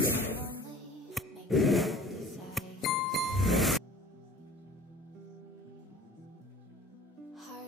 Hard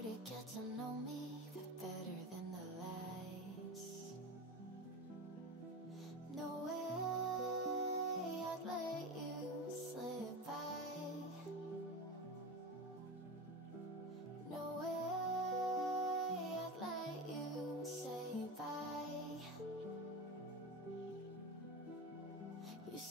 to get to know me better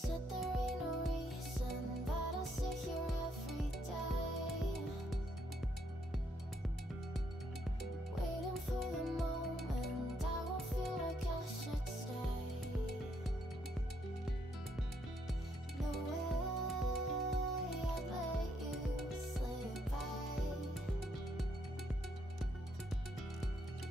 said there ain't